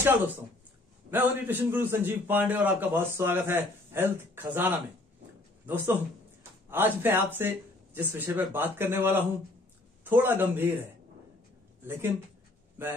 नमस्कार दोस्तों, मैं हूँ न्यूट्रिशन गुरु संजीव पांडे और आपका बहुत स्वागत है हेल्थ खजाना में। दोस्तों, आज मैं आपसे जिस विषय पर बात करने वाला हूँ, थोड़ा गंभीर है, लेकिन मैं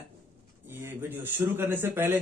ये वीडियो शुरू करने से पहले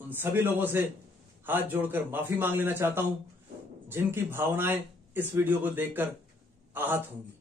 उन सभी लोगों से हाथ जोड़कर माफ़ी मांग लेना चाहता हूँ, जिनकी भावनाएँ इस वीडियो को देखकर आहत होंगी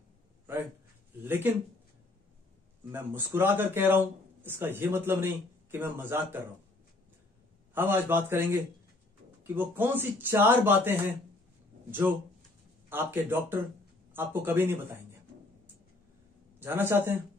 राइट लेकिन मैं मुस्कुरा कर कह रहा हूँ, इसका यह मतलब नहीं कि मैं मज़ाक कर रहा हूँ। हम आज बात करेंगे कि वो कौन सी चार बातें हैं जो आपके डॉक्टर आपको कभी नहीं बताएँगे। जाना चाहते हैं?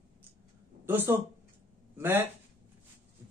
दोस्तों, मैं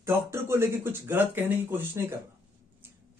डॉक्टर को लेके कुछ गलत कहने की कोशिश नहीं कर रहा।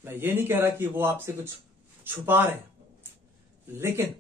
मैं ये नहीं कह रहा कि वो आपसे कुछ छुपा रहे हैं। लेकिन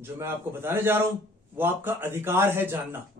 जो मैं आपको बताने जा रहा हूँ, वो आपका अधिकार है जानना।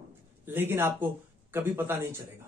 लेकिन आपको कभी पता नहीं चलेगा।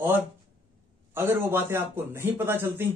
और अगर वो बातें आपको नहीं पता चलती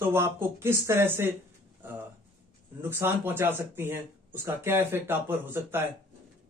तो वो आपको किस तरह से नुकसान पहुँचा सकती हैं, उसका क्या इफ़ेक्ट आप पर हो सकता है,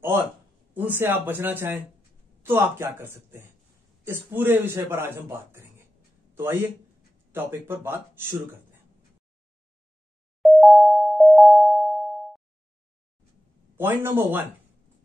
और उनसे आप बचना चाहें तो आप क्या कर सकते हैं। इस पूरे विषय पर आज हम बात करेंगे। तो आइए टॉपिक पर बात शुरू करते हैं। पॉइंट नंबर वन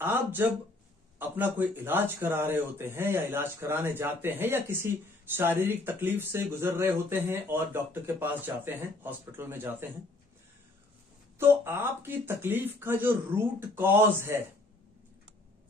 आप जब अपना कोई इलाज करा रहे होते हैं या इलाज कराने जाते हैं या किसी शारीरिक तकलीफ़ से गुजर रहे होते हैं और डॉक्टर के पास जाते हैं, हॉस्पिटल में जाते हैं तो आपकी तकलीफ़ का जो रूट कॉज है,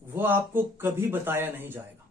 वो आपको कभी बताया नहीं जाएगा।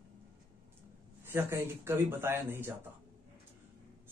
या कहें कि कभी बताया नहीं जाता।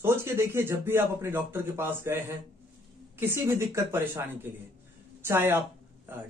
सोच के देखिए, जब भी आप अपने डॉक्टर के पास गए हैं, किसी भी दिक्कत परेशानी के लिए, चाहे आप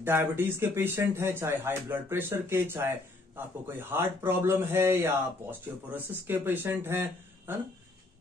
डायबिटीज़ के पेशेंट हैं, चाहे हाई ब्लड प्रेशर के, चाहे आपको कोई हार्ट प्रॉब्लम है या आप ऑस्टियोपोरोसिस के पेशेंट हैं, है ना?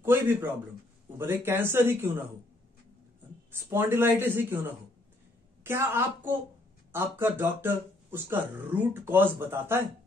कोई भी प्रॉब्लम वो भले कैंसर ही क्यों ना हो स्पॉन्डिलाइटिस ही क्यों ना हो, क्या आपको, आपका डॉक्टर उसका रूट कॉज बताता है?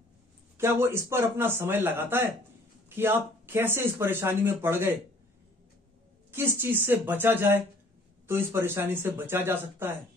क्या वो इस पर अपना समय लगाता है कि आप कैसे इस परेशानी में पड़ गए? किस चीज़ से बचा जाए तो इस परेशानी से बचा जा सकता है?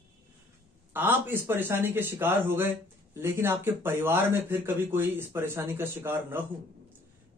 आप इस परेशानी के शिकार हो गए, लेकिन आपके परिवार में फिर कभी कोई इस परेशानी का शिकार न हो।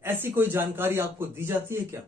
ऐसी कोई जानकारी आपको दी जाती है क्या?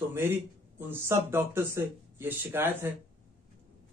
तो मेरी उन सब डॉक्टर से यह शिकायत है,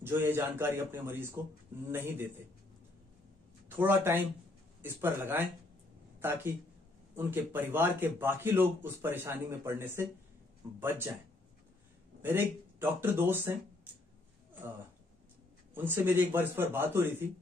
जो ये जानकारी अपने मरीज़ को नहीं देते। थोड़ा टाइम इस पर लगाएँ, ताकि उनके परिवार के बाकी लोग उस परेशानी में पड़ने से बच जाएँ। मेरे एक डॉक्टर दोस्त हैं उनसे मेरी एक बार इस पर बात हो रही थी।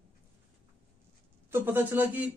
तो पता चला कि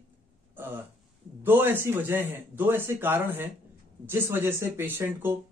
दो ऐसी वजह हैं, दो ऐसे कारण हैं जिस वजह से पेशेंट को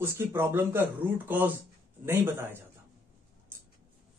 उसकी प्रॉब्लम का रूट कॉज नहीं बताया जाता।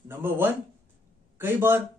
नंबर वन, कई बार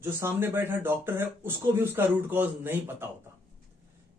जो सामने बैठा डॉक्टर है, उसको भी उसका रूट कॉज नहीं पता होता।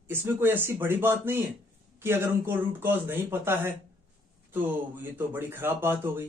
इसमें कोई ऐसी बड़ी बात नहीं है कि अगर उनको रूट कॉज नहीं पता है तो ये तो बड़ी खराब बात हो गई।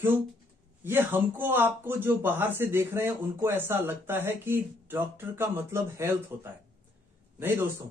क्यों? ये हमको, आपको जो बाहर से देख रहे हैं, उनको ऐसा लगता है कि डॉक्टर का मतलब हेल्थ होता है। नहीं दोस्तों,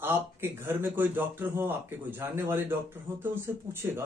आपके घर में कोई डॉक्टर हो, आपके कोई जानने वाले डॉक्टर हो तो उनसे पूछेगा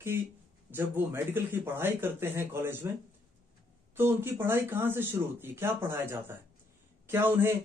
कि जब वो मेडिकल की पढ़ाई करते हैं कॉलेज में तो उनकी पढ़ाई कहाँ से शुरू होती है? क्या पढ़ाया जाता है? क्या उन्हें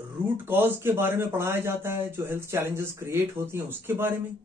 रूट कॉज के बारे में पढ़ाया जाता है, जो हेल्थ चैलेंजेस क्रिएट होती हैं उसके बारे में?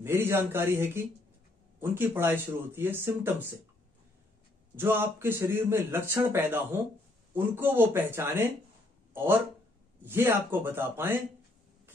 मेरी जानकारी है कि उनकी पढ़ाई शुरू होती है सिम्टम से। जो आपके शरीर में लक्षण पैदा हो, उनको वो पहचाने और ये आपको बता पाए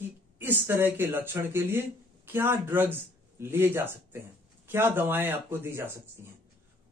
कि इस तरह के लक्षण के लिए क्या ड्रग्स लिए जा सकते हैं, क्या दवाएँ आपको दी जा सकती हैं।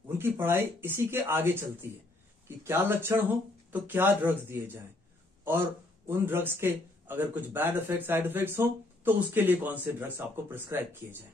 उनकी पढ़ाई इसी के आगे चलती है कि क्या लक्षण हो तो क्या ड्रग्स दिए जाएँ और उन ड्रग्स के अगर कुछ बैड इफ़ेक्ट साइड इफेक्ट्स हो तो उसके लिए कौन से ड्रग्स आपको प्रिस्क्राइब किए जाएँ।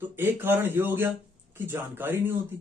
तो एक कारण यह हो गया कि जानकारी नहीं होती।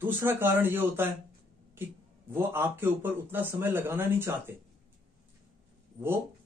दूसरा कारण यह होता है कि वो आपके ऊपर उतना समय लगाना नहीं चाहते। वो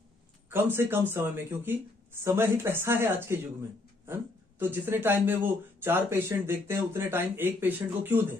कम से कम समय में, क्योंकि समय ही पैसा है आज के युग में, है ना? तो जितने टाइम में वो चार पेशेंट देखते हैं, उतने टाइम एक पेशेंट को क्यों दें,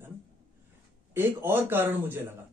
है ना? एक और कारण मुझे लगा।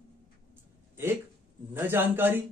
एक, न जानकारी।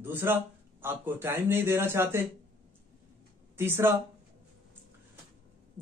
दूसरा, आपको टाइम नहीं देना चाहते। तीसरा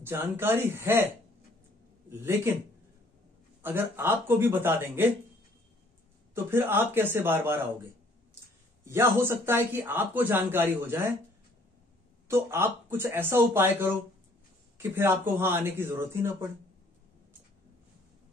जानकारी है, लेकिन अगर आपको भी बता देंगे तो फिर आप कैसे बार बार आओगे? या हो सकता है कि आपको जानकारी हो जाए तो आप कुछ ऐसा उपाय करो कि फिर आपको वहाँ आने की ज़रूरत ही ना पड़े।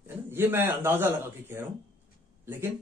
है ना? ये मैं अंदाज़ा लगा के कह रहा हूँ। लेकिन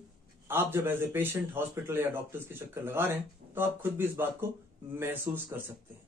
आप जब एज ए पेशेंट हॉस्पिटल या डॉक्टर्स के चक्कर लगा रहे हैं तो आप खुद भी इस बात को महसूस कर सकते हैं।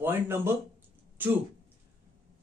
पॉइंट नंबर टू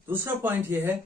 दूसरा पॉइंट यह है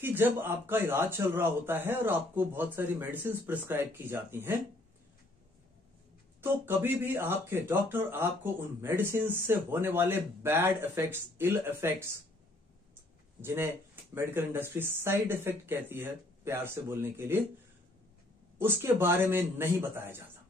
कि जब आपका इलाज चल रहा होता है और आपको बहुत सारी मेडिसिन प्रिस्क्राइब की जाती हैं तो कभी भी आपके डॉक्टर आपको उन मेडिसिन से होने वाले बैड इफेक्ट्स इल इफेक्ट्स जिन्हें मेडिकल इंडस्ट्री साइड इफ़ेक्ट कहती है प्यार से बोलने के लिए, उसके बारे में नहीं बताया जाता।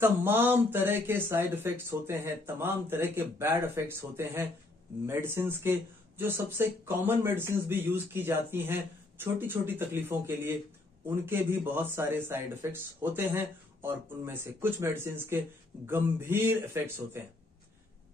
तमाम तरह के साइड इफेक्ट्स होते हैं, तमाम तरह के बैड इफेक्ट्स होते हैं मेडिसिन के, जो सबसे कॉमन मेडिसिन भी यूज़ की जाती हैं छोटी छोटी तकलीफों के लिए, उनके भी बहुत सारे साइड इफेक्ट्स होते हैं और उनमें से कुछ मेडिसिन के गंभीर इफेक्ट्स होते हैं,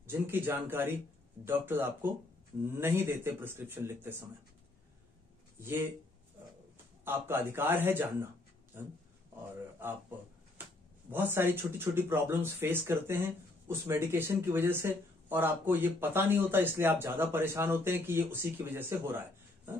जिनकी जानकारी डॉक्टर आपको नहीं देते प्रिस्क्रिप्शन लिखते समय। ये आपका अधिकार है जानना और आप बहुत सारी छोटी छोटी प्रॉब्लम्स फेस करते हैं, उस मेडिकेशन की वजह से और आपको ये पता नहीं होता, इसलिए आप ज़्यादा परेशान होते हैं कि ये उसी की वजह से हो रहा है।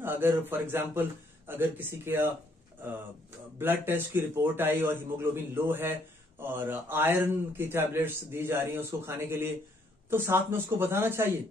अगर फॉर एग्ज़ाम्पल अगर किसी के ब्लड टेस्ट की रिपोर्ट आई और हीमोग्लोबिन लो है और आयरन की टैबलेट्स दी जा रही हैं उसको खाने के लिए तो साथ में उसको बताना चाहिए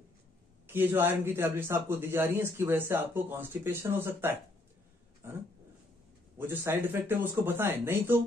कि ये जो आयरन की टैबलेट्स आपको दी जा रही हैं, इसकी वजह से आपको कॉन्स्टिपेशन हो सकता है। ना? वो जो साइड इफ़ेक्ट है उसको बताएँ। नहीं तो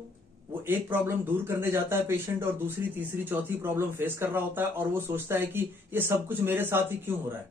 वो एक प्रॉब्लम दूर करने जाता है पेशेंट और दूसरी, तीसरी, चौथी प्रॉब्लम फेस कर रहा होता है और वो सोचता है कि ये सब कुछ मेरे साथ ही क्यों हो रहा है?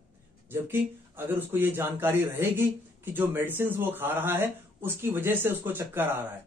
जबकि अगर उसको ये जानकारी रहेगी कि जो मेडिसिन वो खा रहा है, उसकी वजह से उसको चक्कर आ रहा है।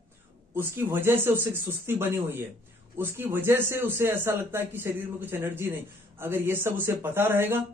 उसकी वजह से उससे सुस्ती बनी हुई है। उसकी वजह से उसे ऐसा लगता है कि शरीर में कुछ एनर्जी नहीं। अगर ये सब उसे पता रहेगा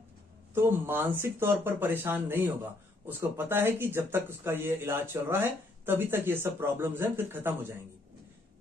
तो मानसिक तौर पर परेशान नहीं होगा। उसको पता है कि जब तक उसका ये इलाज चल रहा है, तभी तक ये सब प्रॉब्लम्स हैं, फिर खत्म हो जाएँगी।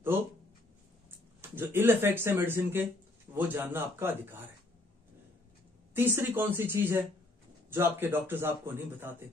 तो जो इल इफेक्ट्स है मेडिसिन के, वो जानना आपका अधिकार है। तीसरी कौन सी चीज़ है जो आपके डॉक्टर्स आपको नहीं बताते?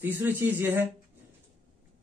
तीसरी चीज़ यह है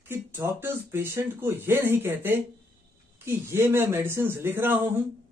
कि डॉक्टर्स पेशेंट को यह नहीं कहते कि ये मैं मेडिसिन लिख रहा हूँ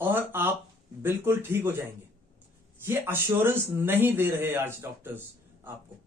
और आप बिल्कुल ठीक हो जाएँगे। ये अश्योरेंस नहीं दे रहे आज डॉक्टर्स आपको।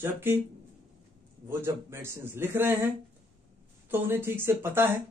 जबकि वो जब मेडिसिन लिख रहे हैं तो उन्हें ठीक से पता है,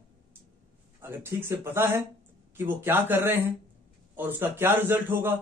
अगर ठीक से पता है कि वो क्या कर रहे हैं और उसका क्या रिज़ल्ट होगा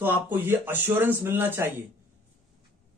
तो आपको ये अश्योरेंस मिलना चाहिए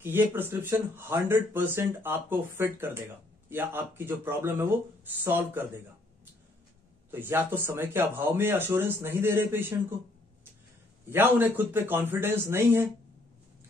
कि ये प्रिस्क्रिप्शन 100 परसेंट आपको फिट कर देगा या आपकी जो प्रॉब्लम है वो सॉल्व कर देगा। तो या तो समय के अभाव में अश्योरेंस नहीं दे रहे पेशेंट को, या उन्हें खुद पे कॉन्फिडेंस नहीं है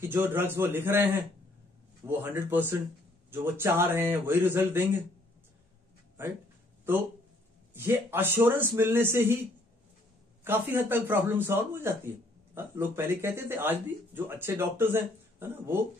कि जो ड्रग्स वो लिख रहे हैं, वो 100 परसेंट जो वो चाह रहे हैं वही रिज़ल्ट देंगे। राइट तो ये अश्योरेंस मिलने से ही काफ़ी हद तक प्रॉब्लम सॉल्व हो जाती है। हा? लोग पहले कहते थे, आज भी जो अच्छे डॉक्टर्स हैं, है ना, वो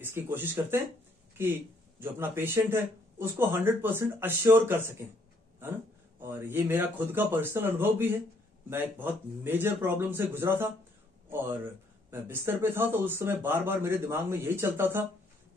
इसकी कोशिश करते हैं कि जो अपना पेशेंट है, उसको 100 परसेंट अश्योर कर सकें, है ना। और ये मेरा खुद का पर्सनल अनुभव भी है। मैं एक बहुत मेजर प्रॉब्लम से गुजरा था और मैं बिस्तर पे था तो उस समय बार बार मेरे दिमाग में यही चलता था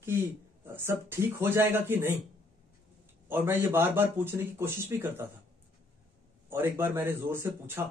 कि सब ठीक हो जाएगा कि नहीं। और मैं ये बार बार पूछने की कोशिश भी करता था। और एक बार मैंने ज़ोर से पूछा,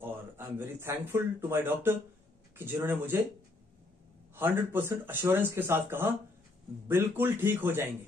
और I am very thankful to my doctor कि जिन्होंने मुझे 100 परसेंट अश्योरेंस के साथ कहा, बिल्कुल ठीक हो जाएँगे।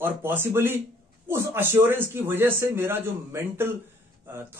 और पॉसिबली उस अश्योरेंस की वजह से मेरा जो मेंटल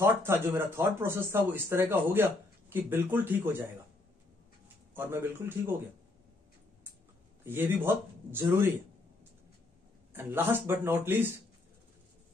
थॉट था, जो मेरा थॉट प्रोसेस था, वो इस तरह का हो गया कि बिल्कुल ठीक हो जाएगा। और मैं बिल्कुल ठीक हो गया। ये भी बहुत ज़रूरी है। And last but not least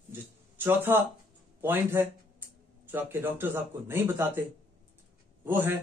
जो चौथा पॉइंट है, जो आपके डॉक्टर्स आपको नहीं बताते, वो है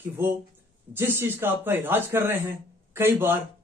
कि वो जिस चीज़ का आपका इलाज कर रहे हैं, कई बार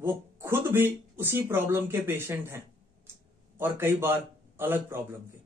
वो खुद भी उसी प्रॉब्लम के पेशेंट हैं और कई बार अलग प्रॉब्लम के।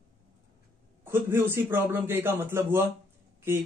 खुद भी उसी प्रॉब्लम के का मतलब हुआ कि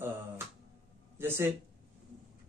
जैसे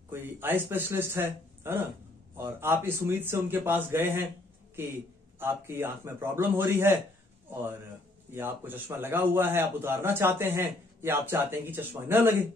कोई आई स्पेशलिस्ट है है ना? और आप इस उम्मीद से उनके पास गए हैं कि आपकी आँख में प्रॉब्लम हो रही है और या आपको चश्मा लगा हुआ है, आप उतारना चाहते हैं या आप चाहते हैं कि चश्मा न लगे।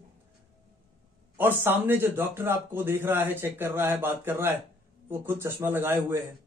और सामने जो डॉक्टर आपको देख रहा है चेक कर रहा है, बात कर रहा है, वो खुद चश्मा लगाए हुए है।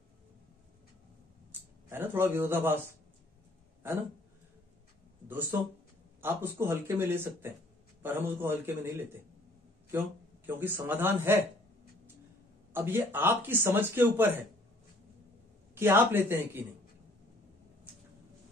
है ना, थोड़ा विरोधाभास। है ना? दोस्तों, आप उसको हल्के में ले सकते हैं, पर हम उसको हल्के में नहीं लेते। क्यों? क्योंकि समाधान है। अब ये आपकी समझ के ऊपर है कि आप लेते हैं कि नहीं।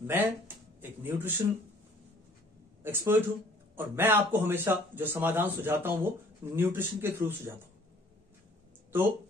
मैं एक न्यूट्रिशन एक्सपर्ट हूँ और मैं आपको हमेशा जो समाधान सुझाता हूँ वो न्यूट्रिशन के थ्रू सुझाता हूँ। तो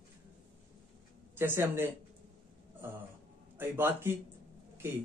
जैसे हमने अभी बात की कि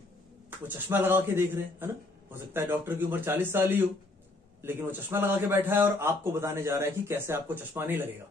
वो चश्मा लगा के देख रहे हैं, है ना? हो सकता है डॉक्टर की उम्र 40 साल ही हो, लेकिन वो चश्मा लगा के बैठा है और आपको बताने जा रहा है कि कैसे आपको चश्मा नहीं लगेगा।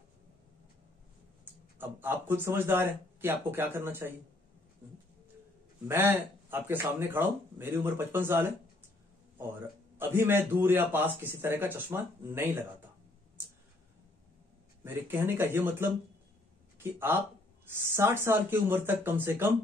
अब आप खुद समझदार हैं कि आपको क्या करना चाहिए। मैं आपके सामने खड़ा हूँ, मेरी उम्र पचपन साल है, और अभी मैं दूर या पास किसी तरह का चश्मा नहीं लगाता। मेरे कहने का यह मतलब कि आप 60 साल की उम्र तक कम से कम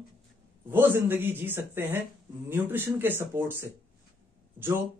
वो ज़िंदगी जी सकते हैं न्यूट्रिशन के सपोर्ट से, जो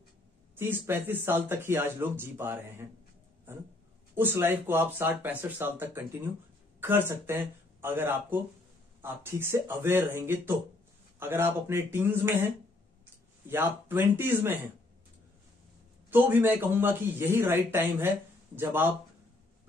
30-35 साल तक ही आज लोग जी पा रहे हैं। उस लाइफ को आप 60 पैंसठ साल तक कंटिन्यू कर सकते हैं। अगर आपको, आप ठीक से अवेयर रहेंगे तो। अगर आप अपने टीन्स में हैं या आप ट्वेंटीज में हैं तो भी मैं कहूँगा कि यही राइट टाइम है जब आप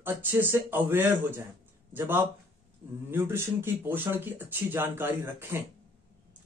अच्छे से अवेयर हो जाएँ, जब आप न्यूट्रिशन की, पोषण की अच्छी जानकारी रखें।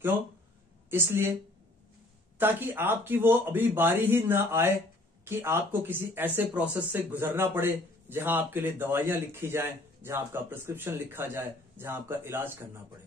क्यों? इसलिए ताकि आपकी वो अभी बारी ही ना आए कि आपको किसी ऐसे प्रोसेस से गुजरना पड़े जहाँ आपके लिए दवाइयाँ लिखी जाए जहाँ आपका प्रिस्क्रिप्शन लिखा जाए, जहाँ आपका इलाज करना पड़े।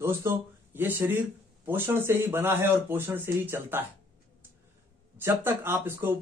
दोस्तों, ये शरीर पोषण से ही बना है और पोषण से ही चलता है। जब तक आप इसको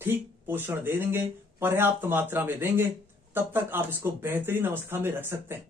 ठीक पोषण दे देंगे, पर्याप्त मात्रा में देंगे, तब तक आप इसको बेहतरीन अवस्था में रख सकते हैं।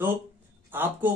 तो आपको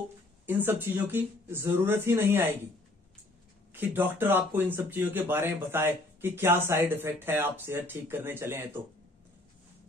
इन सब चीज़ों की ज़रूरत ही नहीं आएगी कि डॉक्टर आपको इन सब चीज़ों के बारे में बताए कि क्या साइड इफ़ेक्ट है, आप सेहत ठीक करने चले हैं तो।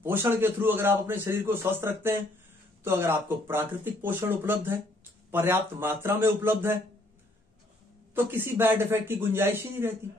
पोषण के थ्रू अगर आप अपने शरीर को स्वस्थ रखते हैं तो अगर आपको प्राकृतिक पोषण उपलब्ध है, पर्याप्त मात्रा में उपलब्ध है तो किसी बैड इफ़ेक्ट की गुंजाइश ही नहीं रहती।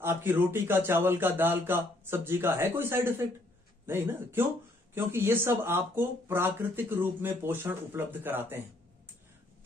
आपकी रोटी का, चावल का, दाल का, सब्ज़ी का है कोई साइड इफ़ेक्ट नहीं ना? क्यों? क्योंकि ये सब आपको प्राकृतिक रूप में पोषण उपलब्ध कराते हैं।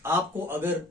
आपको अगर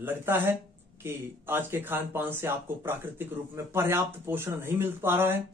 लगता है कि आज के खान पान से आपको प्राकृतिक रूप में पर्याप्त पोषण नहीं मिल पा रहा है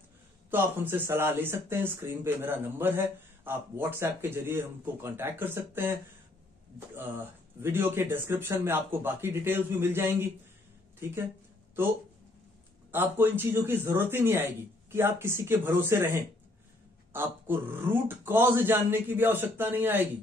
तो आप हमसे सलाह ले सकते हैं। स्क्रीन पे मेरा नंबर है। आप व्हाट्सएप के ज़रिए हमको कांटेक्ट कर सकते हैं। वीडियो के डिस्क्रिप्शन में आपको बाकी डिटेल्स भी मिल जाएँगी। ठीक है? तो आपको इन चीज़ों की ज़रूरत ही नहीं आएगी कि आप किसी के भरोसे रहें। आपको रूट कॉज जानने की भी आवश्यकता नहीं आएगी।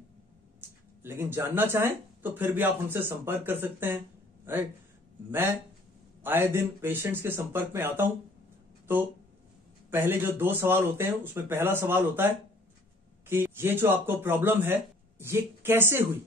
लेकिन जानना चाहें तो फिर भी आप हमसे संपर्क कर सकते हैं। राइट मैं आए दिन पेशेंट्स के संपर्क में आता हूँ। तो पहले जो दो सवाल होते हैं, उसमें पहला सवाल होता है कि ये जो आपको प्रॉब्लम है, ये कैसे हुई?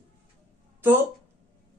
तो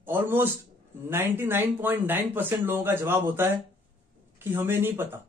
ऑलमोस्ट 99.9 परसेंट लोगों का जवाब होता है कि हमें नहीं पता।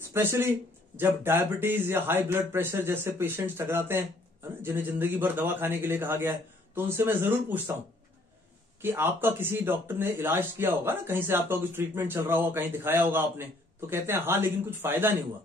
स्पेशली जब डायबिटीज़ या हाई ब्लड प्रेशर जैसे पेशेंट्स टकराते हैं जिन्हें ज़िंदगी भर दवा खाने के लिए कहा गया है तो उनसे मैं ज़रूर पूछता हूँ कि आपका किसी डॉक्टर ने इलाज किया होगा ना? कहीं से आपका कुछ ट्रीटमेंट चल रहा होगा, कहीं दिखाया होगा आपने तो कहते हैं हाँ लेकिन कुछ फ़ायदा नहीं हुआ।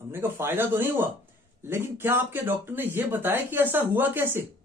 हमने कहा, फ़ायदा तो नहीं हुआ, लेकिन क्या आपके डॉक्टर ने यह बताया कि ऐसा हुआ कैसे?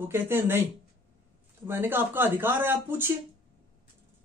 वो कहते हैं, नहीं। तो मैंने कहा, आपका अधिकार है, आप पूछिए।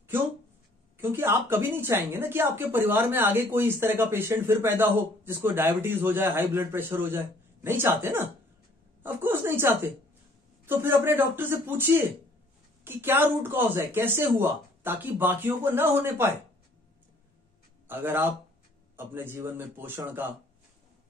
क्यों? क्योंकि आप कभी नहीं चाहेंगे ना कि आपके परिवार में आगे कोई इस तरह का पेशेंट फिर पैदा हो, जिसको डायबिटीज़ हो जाए हाई ब्लड प्रेशर हो जाए। नहीं चाहते ना? ऑफकोर्स नहीं चाहते। तो फिर अपने डॉक्टर से पूछिए कि क्या रूट कॉज है, कैसे हुआ, ताकि बाकियों को ना होने पाए। अगर आप अपने जीवन में पोषण का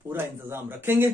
पूरा इंतज़ाम रखेंगे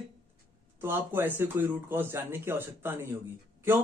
तो आपको ऐसे कोई रूट कॉज जानने की आवश्यकता नहीं होगी। क्यों?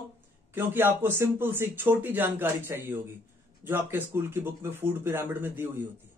क्योंकि आपको सिंपल सी छोटी जानकारी चाहिए होगी, जो आपके स्कूल की बुक में फ़ूड पिरामिड में दी हुई होती है।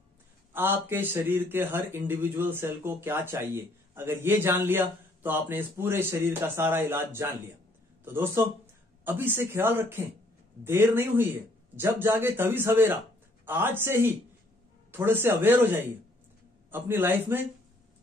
आपके शरीर के हर इंडिविजुअल सेल को क्या चाहिए? अगर ये जान लिया तो आपने इस पूरे शरीर का सारा इलाज जान लिया। तो दोस्तों, अभी से ख्याल रखें, देर नहीं हुई है। जब जागे तभी सवेरा। आज से ही थोड़े से अवेयर हो जाइए। अपनी लाइफ में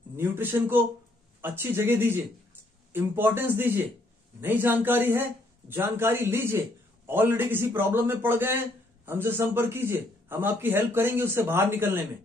न्यूट्रिशन को अच्छी जगह दीजिए। इंपॉर्टेंस दीजिए। नई जानकारी है, जानकारी लीजिए। ऑलरेडी किसी प्रॉब्लम में पड़ गए हैं, हमसे संपर्क कीजिए। हम आपकी हेल्प करेंगे उससे बाहर निकलने में।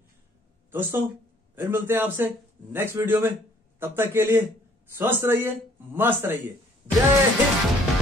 दोस्तों, फिर मिलते हैं आपसे नेक्स्ट वीडियो में। तब तक के लिए स्वस्थ रहिए, मस्त रहिए। जय हिंद!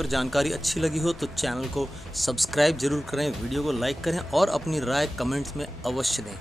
अगर जानकारी अच्छी लगी हो तो चैनल को सब्सक्राइब ज़रूर करें, वीडियो को लाइक करें और अपनी राय कमेंट्स में अवश्य दें।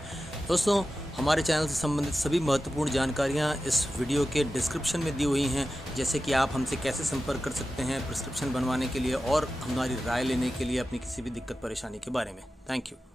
दोस्तों, हमारे चैनल से संबंधित सभी महत्वपूर्ण जानकारियाँ इस वीडियो के डिस्क्रिप्शन में दी हुई हैं, जैसे कि आप हमसे कैसे संपर्क कर सकते हैं, प्रिस्क्रिप्शन बनवाने के लिए और हमारी राय लेने के लिए अपनी किसी भी दिक्कत, परेशानी के बारे में। Thank you.